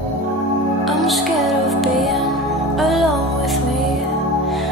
I'm scared of being alone with me.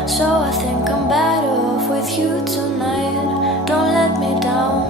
So I think I'm better off with you tonight. Don't let me down.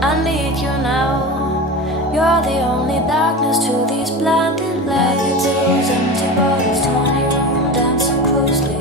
I need you now. You're the only darkness to these blinding lights. Those empty bottles, tiny room, dancing closely.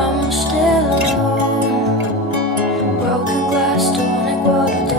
I'm still alone. Broken glass, tonic water.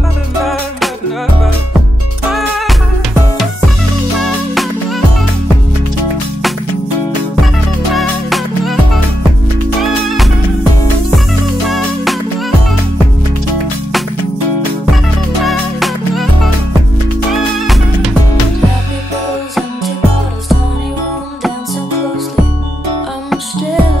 still